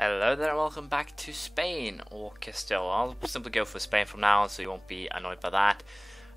Hello there and welcome back to Spain, or Castile. I'll simply go for Spain from now on so you won't be annoyed by that.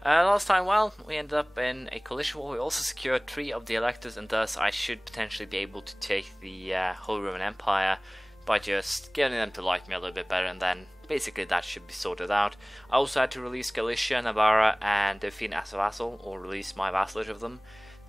Uh, last time, well, we ended up in a coalition war. We also secured three of the electors and thus I should potentially be able to take the uh, Holy Roman Empire by just getting them to like me a little bit better and then basically that should be sorted out. I also had to release Galicia, Navarra and Dauphine as a vassal, or release my vassalage of them,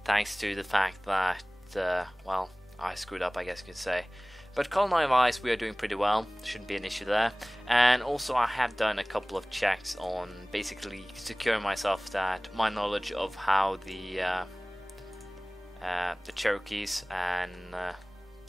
thanks to the fact that, uh, well, I screwed up I guess you could say. But colony wise, we are doing pretty well. Shouldn't be an issue there. And also, I have done a couple of checks on basically securing myself that my knowledge of how the uh, uh, the Cherokees and uh,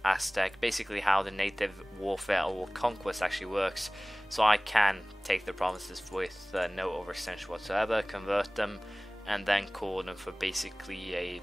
Aztec, basically how the native warfare or conquest actually works. So I can take the provinces with uh, no overextension whatsoever, convert them, and then call them for basically a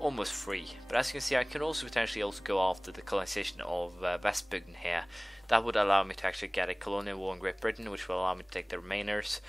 almost free. But as you can see, I can also potentially also go after the colonization of uh, West Britain here. That would allow me to actually get a colonial war in Great Britain, which will allow me to take the remainers.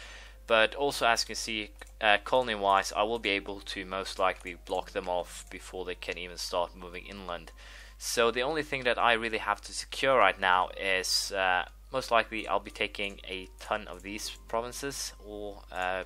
But also, as you can see, uh, colony-wise, I will be able to most likely block them off before they can even start moving inland. So the only thing that I really have to secure right now is uh, most likely I'll be taking a ton of these provinces, or uh,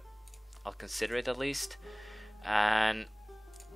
I'll consider it at least. And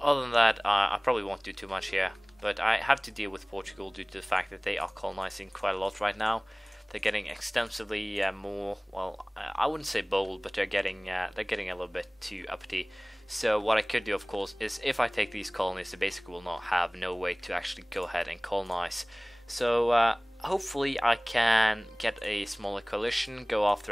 other than that, uh, I probably won't do too much here. But I have to deal with Portugal due to the fact that they are colonizing quite a lot right now. They're getting extensively uh, more. Well, I wouldn't say bold, but they're getting uh, they're getting a little bit too uppity. So what I could do, of course, is if I take these colonies, they basically will not have no way to actually go ahead and colonize. So uh, hopefully I can get a smaller coalition, go after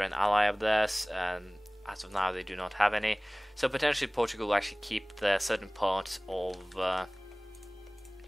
an ally of theirs, and as of now they do not have any. So potentially Portugal will actually keep the certain parts of uh,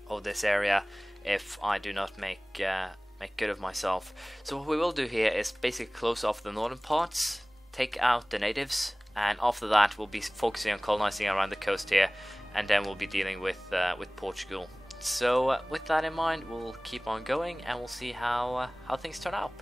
of this area if I do not make uh, make good of myself. So what we will do here is basically close off the northern parts, take out the natives, and after that we'll be focusing on colonizing around the coast here, and then we'll be dealing with uh, with Portugal. So uh, with that in mind, we'll keep on going, and we'll see how uh, how things turn out.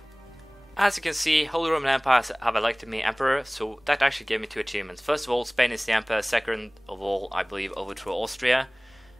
As you can see, Holy Roman Empire have elected me emperor, so that actually gave me two achievements. First of all, Spain is the emperor. Second of all, I believe overthrow Austria,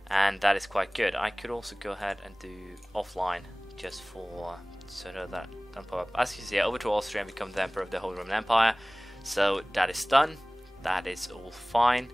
and that is quite good. I could also go ahead and do offline just for so that that not pop up. As you see, I overthrow Austria and become the emperor of the Holy Roman Empire. So that is done. That is all fine,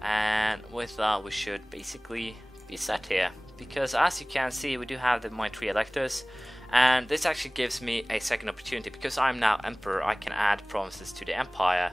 and with that, we should basically be set here. Because as you can see, we do have the, my three electors and this actually gives me a second opportunity. Because I'm now emperor I can add provinces to the empire.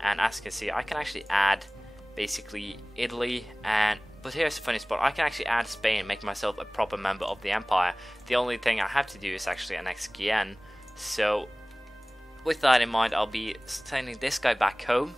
And as you can see I can actually add basically Italy and but here's the funny spot. I can actually add Spain make myself a proper member of the empire. The only thing I have to do is actually annex Guyenne so with that in mind I'll be sending this guy back home.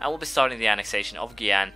And we'll be starting the annexation of Guyenne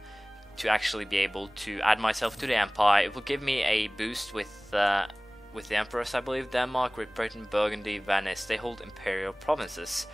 to actually be able to add myself to the empire. It will give me a boost with uh, with the emperors, I believe, Denmark, Great Britain, Burgundy, Venice, they hold imperial provinces.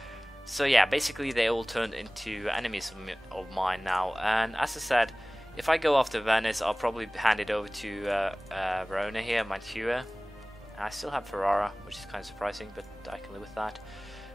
So yeah, basically they all turned into enemies of, of mine now. And as I said, if I go after Venice, I'll probably hand it over to uh, uh, Verona here, Mantua. I still have Ferrara, which is kind of surprising, but I can live with that.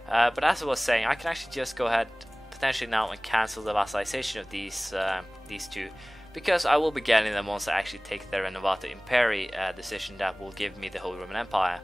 Uh, but as I was saying, I can actually just go ahead potentially now and cancel the vassalization of these uh, these two because I will be getting them once I actually take the Renovatio Imperii uh, decision that will give me the Holy Roman Empire.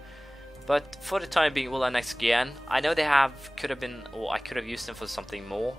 But for the time being, we'll annex Guyenne. I know they have could have been, or I could have used them for something more,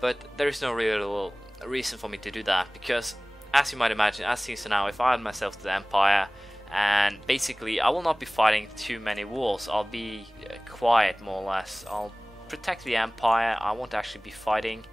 but there is no real reason for me to do that because, as you might imagine, as things are now, if I add myself to the Empire, and basically I will not be fighting too many wars. I'll be uh, quiet more or less. I'll protect the Empire. I won't actually be fighting.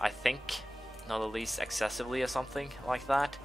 I think not at least excessively or something like that.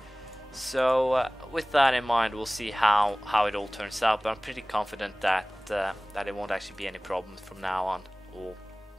So uh, with that in mind, we'll see how, how it all turns out. But I'm pretty confident that uh, that it won't actually be any problems from now on, or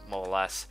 more or less.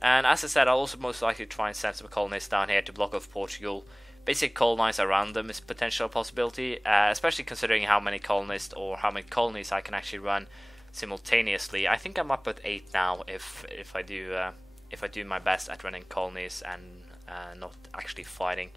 And as I said, I'll also most likely try and send some colonists down here to block off Portugal. Basic colonize around them is a potential possibility, uh, especially considering how many colonists or how many colonies I can actually run simultaneously. I think I'm up at eight now. If if I do uh, if I do my best at running colonies and uh, not actually fighting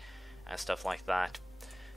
and stuff like that.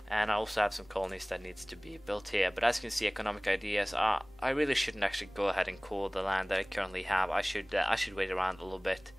And I also have some colonies that needs to be built here. But as you can see, economic ideas. Uh, I really shouldn't actually go ahead and call the land that I currently have. I should uh, I should wait around a little bit.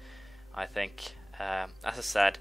I think, um, as I said,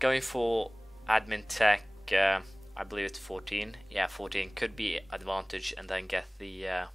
going for admin tech. Uh, I believe it's 14. Yeah, 14 could be advantage, and then get the uh,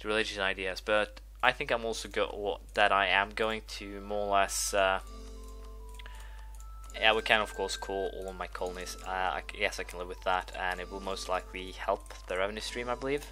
the religious ideas, but I think I'm also go that I am going to more or less. Uh, yeah, we can of course call all of my colonies. Uh, I, yes, I can live with that, and it will most likely help the revenue stream, I believe.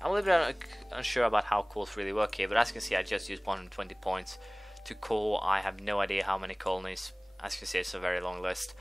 I'm a little bit unsure about how calls really work here, but as you can see, I just used 120 points to call. I have no idea how many colonies. As you can see, it's a very long list.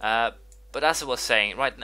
Uh, but as I was saying, right,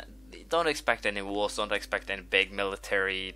don't expect any wars, don't expect any big military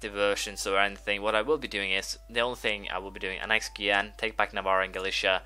diversions or anything. What I will be doing is the only thing I will be doing annex Guyenne, take back Navarre and Galicia,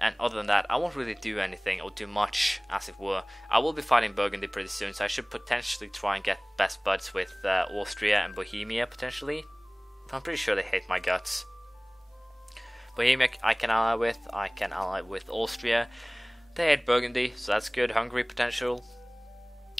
and other than that, I won't really do anything or do much, as it were. I will be fighting Burgundy pretty soon, so I should potentially try and get best buds with uh, Austria and Bohemia potentially. I'm pretty sure they hate my guts. Bohemia I can ally with, I can ally with Austria. They hate Burgundy, so that's good. Hungary potential.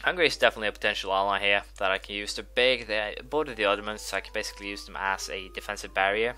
Hungary is definitely a potential ally here that I can use. They're big, they border the Ottomans, so I can basically use them as a defensive barrier.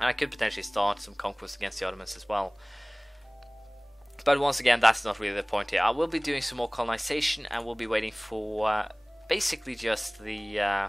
And I could potentially start some conquest against the Ottomans as well. But once again, that's not really the point here. I will be doing some more colonization and we'll be waiting for uh, basically just the... Uh,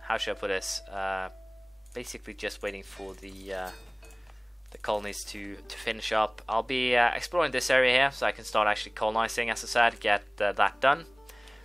how should I put this? Uh, basically just waiting for the uh, the colonies to, to finish up. I'll be uh, exploring this area here so I can start actually colonizing as I said, get uh, that done.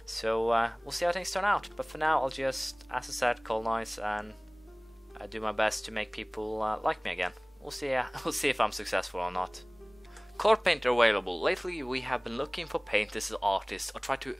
So we'll see how things turn out. But for now I'll just, as I said, colonize and I do my best to make people uh, like me again. We'll see. Uh, we'll see if I'm successful or not. Court painter available. Lately, we have been looking for painters or artists, or try to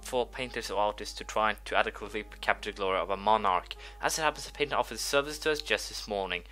for painters or artists to try to adequately capture the glory of a monarch. As it happens, the painter offered service to us just this morning.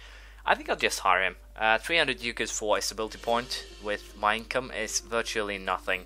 I think I'll just hire him. Uh, 300 ducats for a stability point with my income is virtually nothing.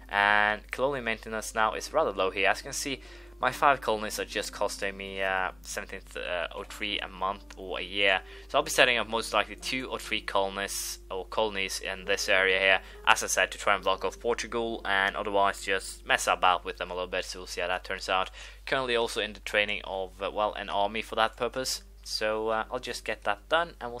And colonial maintenance now is rather low here. As you can see, my five colonies are just costing me uh, 1703 uh, a month or a year. So I'll be setting up most likely two or three colonies or colonies in this area here, as I said, to try and block off Portugal and otherwise just mess about with them a little bit. So we'll see how that turns out. Currently also in the training of uh, well an army for that purpose. So uh, I'll just get that done and we'll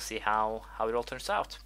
see how how it all turns out.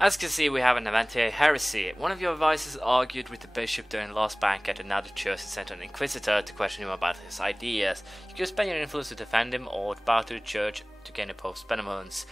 As you can see, we have an event here, heresy. One of your advisors argued with the bishop during the last banquet at another church and sent an inquisitor to question him about his ideas. You can spend your influence to defend him or to bow to the church to gain a pope's benevolence.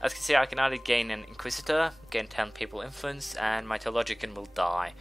As you can see, I can either gain an inquisitor, gain 10 papal influence, and my theologian will die.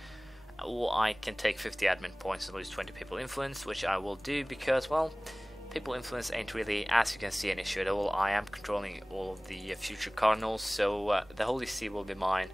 Or I can take 50 admin points and lose 20 papal influence, which I will do because, well, Papal influence ain't really, as you can see, an issue at all. I am controlling all of the uh, future cardinals, so uh, the Holy See will be mine.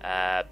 Uh,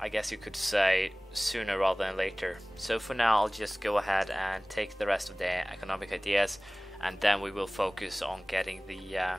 I guess you could say sooner rather than later. So for now, I'll just go ahead and take the rest of the economic ideas, and then we will focus on getting the, uh,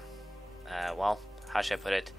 uh, well, how should I put it?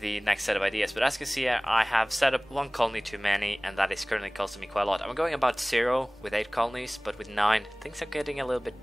The next set of ideas. But as you can see I have set up one colony too many, and that is currently costing me quite a lot. I'm going about zero with eight colonies, but with nine, things are getting a little bit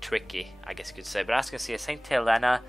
tricky, I guess you could say. But as you can see, St. Helena,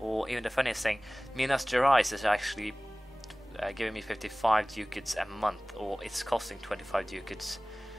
or even the funniest thing, Minas Gerais is actually uh, giving me 55 ducats a month, or it's costing 25 ducats.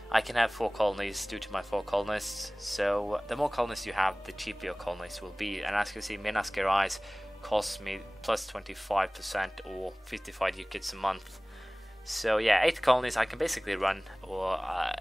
I can have four colonies due to my four colonists, so the more colonists you have, the cheaper your colonies will be. And as you can see, Minas Gerais costs me plus 25% or 55 ducats a month. So yeah, 8 colonies I can basically run, or uh,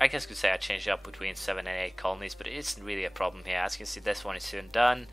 I guess you could say I changed up between 7 and 8 colonies, but it isn't really a problem here. As you can see, this one is soon done,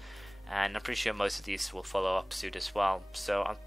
and I'm pretty sure most of these will follow up soon as well. So I'm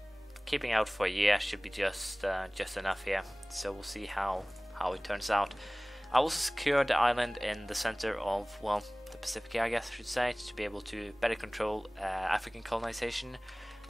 keeping out for a year, should be just uh, just enough here. So we'll see how, how it turns out. I also secured the island in the center of, well, the Pacific, I guess I should say, to be able to better control uh, African colonization.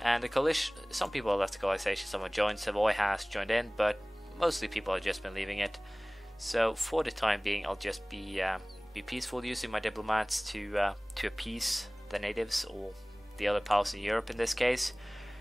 And the coalition, some people have left the colonization, some have joined, Savoy has joined in, but mostly people have just been leaving it. So for the time being, I'll just be uh, be peaceful using my diplomats to uh, to appease the natives or the other powers in Europe in this case.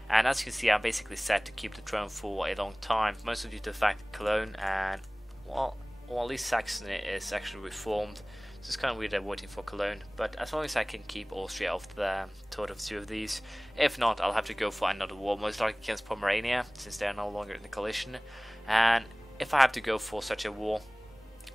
And as you can see, I'm basically set to keep the throne for a long time, mostly due to the fact that Cologne and well, or at least Saxony is actually reformed it's kind of weird I'm waiting for Cologne, but as long as I can keep Austria off the thought of two of these. If not, I'll have to go for another war, most likely against Pomerania, since they're no longer in the coalition. And if I have to go for such a war,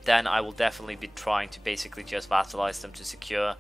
then I will definitely be trying to basically just vassalize them to secure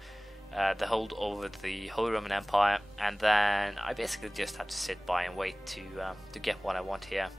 uh, the hold over the Holy Roman Empire, and then I basically just have to sit by and wait to um, to get what I want here.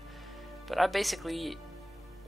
But I basically,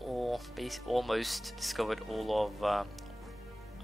or bas almost discovered all of uh,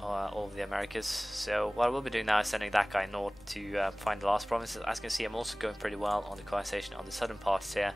uh, all of the Americas. So what I will be doing now is sending that guy north to uh, find the last provinces. As you can see, I'm also going pretty well on the colonization on the southern parts here,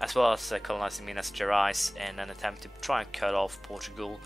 as well as uh, colonizing Minas Gerais in an attempt to try and cut off Portugal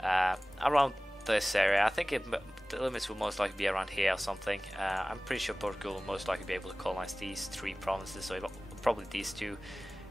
uh, around this area. I think it, the limits will most likely be around here or something. Uh, I'm pretty sure Portugal will most likely be able to colonize these three provinces, so probably these two.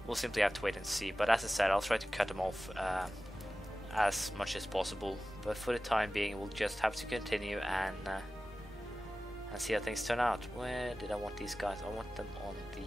We'll simply have to wait and see. But as I said, I'll try to cut them off uh, as much as possible. But for the time being, we'll just have to continue and uh, and see how things turn out. Where did I want these guys? I want them on the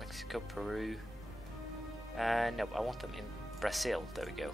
Mexico, Peru. Uh, no, I want them in Brazil. There we go.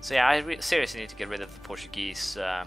So yeah, I seriously need to get rid of the Portuguese uh,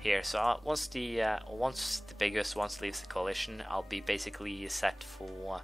here. So uh, once the uh, once the biggest ones leaves the coalition, I'll be basically set for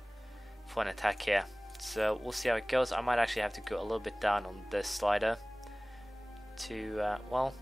for an attack here. So we'll see how it goes. I might actually have to go a little bit down on this slider to, uh, well,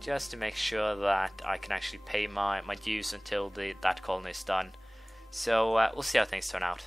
just to make sure that I can actually pay my, my dues until the that colony is done. So uh, we'll see how things turn out.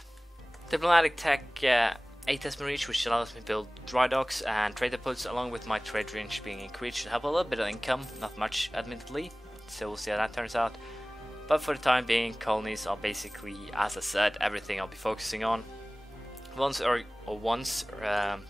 Diplomatic Tech uh, 8 has been reached, which allows me to build dry docks and trader posts, along with my trade range being increased, should have a little bit of income, not much admittedly. So we'll see how that turns out. But for the time being, colonies are basically, as I said, everything I'll be focusing on once or, or once um,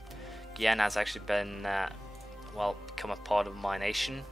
Guyenne has actually been uh, well become a part of my nation,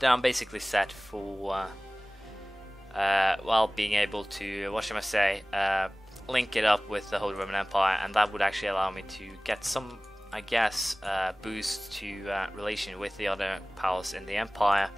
then I'm basically set for uh, uh, well being able to what should I say uh, link it up with the Holy Roman Empire, and that would actually allow me to get some I guess uh, boost to uh, relation with the other powers in the empire.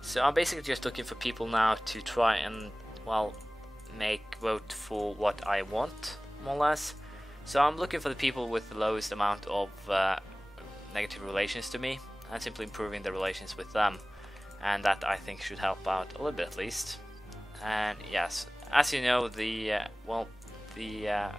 So I'm basically just looking for people now to try and well make vote for what I want more or less. So I'm looking for the people with the lowest amount of uh, negative relations to me and simply improving the relations with them. And that I think should help out a little bit at least. And yes, as you know, the uh, well, the uh,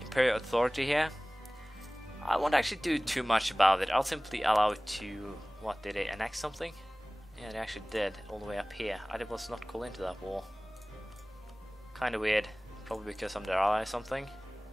Imperial Authority here, I won't actually do too much about it. I'll simply allow it to what did they annex something? Yeah, they actually did all the way up here. I was not called into that war. Kind of weird, probably because I'm their ally or something.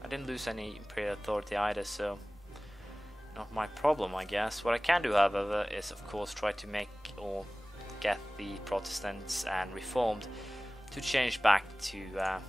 I didn't lose any Imperial authority either, so not my problem, I guess. What I can do, however, is of course try to make or get the Protestants and Reformed to change back to uh,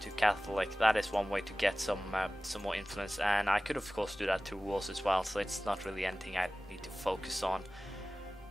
to Catholic. That is one way to get some uh, some more influence, and I could of course do that through wars as well. So it's not really anything I need to focus on.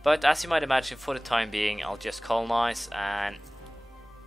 But as you might imagine, for the time being, I'll just colonize and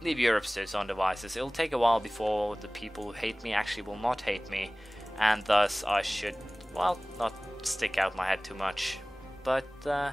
leave Europe to its own devices. It'll take a while before the people who hate me actually will not hate me, and thus I should, well, not stick out my head too much. But uh,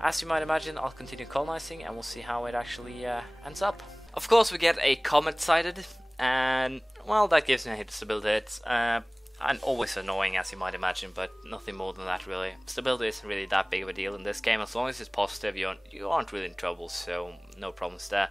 as you might imagine, I'll continue colonizing and we'll see how it actually uh, ends up. Of course, we get a comet sighted, and well, that gives me a hit to stability. Uh, and always annoying as you might imagine, but nothing more than that really. Stability isn't really that big of a deal in this game, as long as it's positive you aren't, you aren't really in trouble, so no problems there.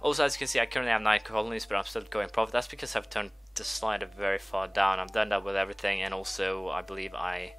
Also as you can see I currently have 9 colonies but I'm still going profit, that's because I've turned the slider very far down, I've done that with everything and also I believe I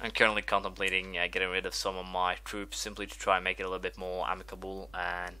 am currently contemplating uh, getting rid of some of my troops simply to try and make it a little bit more amicable and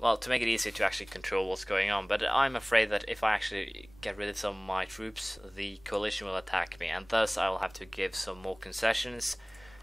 well, to make it easier to actually control what's going on. But I'm afraid that if I actually get rid of some of my troops, the coalition will attack me, and thus I will have to give some more concessions,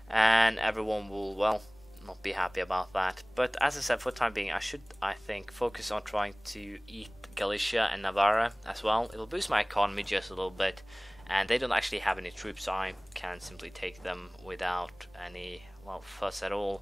and everyone will, well, not be happy about that. But as I said, for the time being, I should, I think, focus on trying to eat Galicia and Navarra as well. It'll boost my economy just a little bit, and they don't actually have any troops, so I can simply take them without any, well, fuss at all,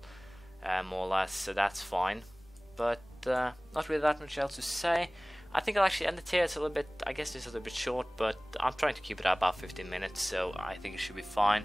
uh, more or less, so that's fine. But uh, not really that much else to say. I think I'll actually end it here. It's a little bit, I guess it's a little bit short, but I'm trying to keep it at about 15 minutes, so I think it should be fine.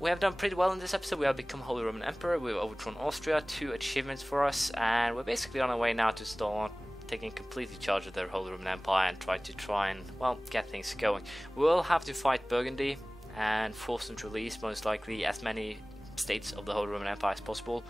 We have done pretty well in this episode. We have become Holy Roman Emperor. We've overthrown Austria. Two achievements for us, and we're basically on our way now to start taking completely charge of the Holy Roman Empire and try to try and well get things going. We will have to fight Burgundy and force them to release most likely as many states of the Holy Roman Empire as possible.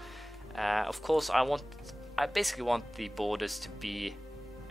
Uh, of course, I want I basically want the borders to be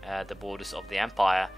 uh, the borders of the empire,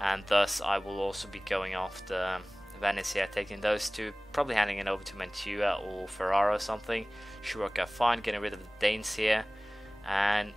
and thus I will also be going after Venice here, taking those two, probably handing it over to Mantua or Ferrara or something. Out fine, getting rid of the Danes here, and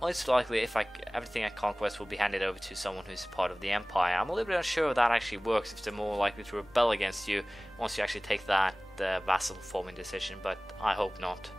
most likely if I, everything I conquest will be handed over to someone who's part of the empire. I'm a little bit unsure if that actually works, if they're more likely to rebel against you once you actually take that uh, vassal forming decision, but I hope not.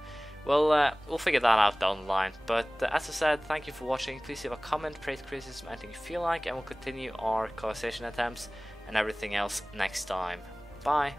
Well, uh, we'll figure that out down the line. But uh, as I said, thank you for watching. Please leave a comment, praise, criticism, anything you feel like, and we'll continue our conversation attempts and everything else next time. Bye.